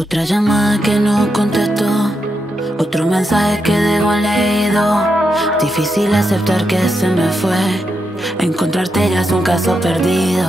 Otra llamada que no contestó. Otro mensaje que dejó leído. Difícil aceptar que se me fue. Encontrarte ya es un caso perdido.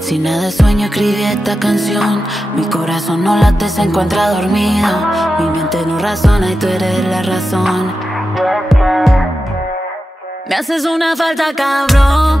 Si nada de sueño escribí esta canción. Mi corazón no late, se encuentra dormido. Mi mente no razona y tú eres la razón. Me haces una falta cabrona,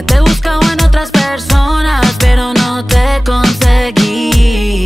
Te te buscaba en otras personas, pero no te conseguí.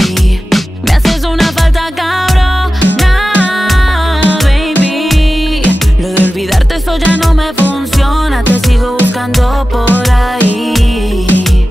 Me haces una falta cabrona, baby. Lo de olvidarte, eso ya no me funciona. Te sigo buscando por ahí.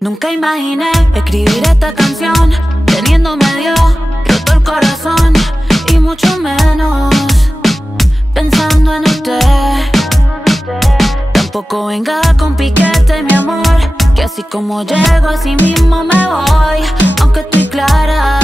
Nunca imaginé escribir esta canción, teniendo medio roto el corazón y mucho menos Tampoco venga con piquete, mi amor, que así como llego, así mismo me voy. Aunque estoy clara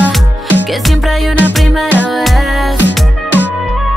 que siempre hay una primera vez.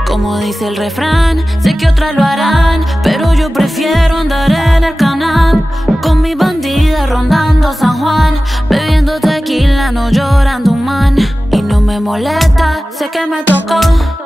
Como dice el refrán, sé que otras lo harán, pero yo prefiero andar en el canal con mi bandida rondando San Juan, bebiendo tequila, no llorando un man. Y no me molesta, sé que me tocó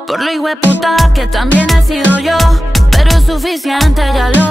por lo puta que también he sido yo, pero es suficiente ya lo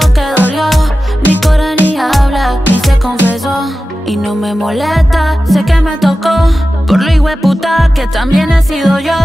y no me molesta. Sé que me tocó por lo hijo puta que también he sido yo.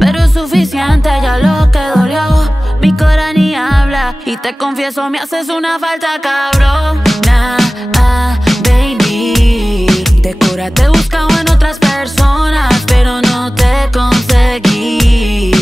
Pero es suficiente ya lo que dolió. Mi cora ni habla y te confieso, me haces una falta, cabrón. Nah, ah, baby. De cura te buscaba en otras personas, pero no te conseguí.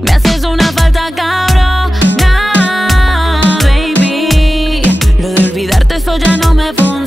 Me haces una falta, cabrón. Nah, baby. Lo de olvidarte, eso ya no me funciona.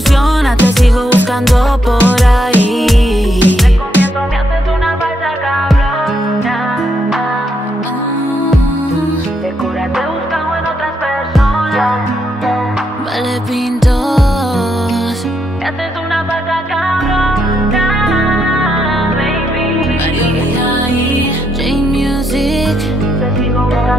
been dos.